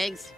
pigs.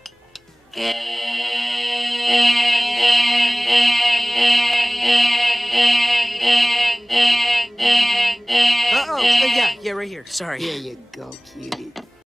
Uh-oh. Uh, yeah, yeah, right here. Sorry. Here you go, cutie.